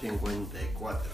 54.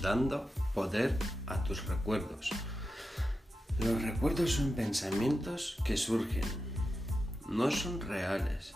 Dando poder a tus recuerdos. Los recuerdos son pensamientos que surgen. No son reales.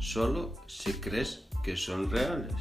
Solo si crees que son reales.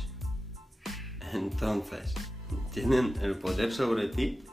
Entonces, tienen el poder sobre ti,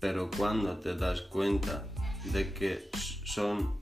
pero cuando te das cuenta de que son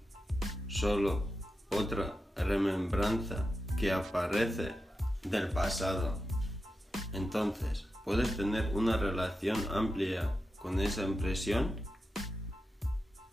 solo otra remembranza que aparece del pasado. Entonces, puedes tener una relación amplia con esa impresión.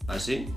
Así,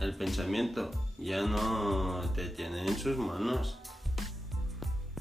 el pensamiento ya no te tiene en sus manos.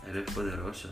Eres poderoso.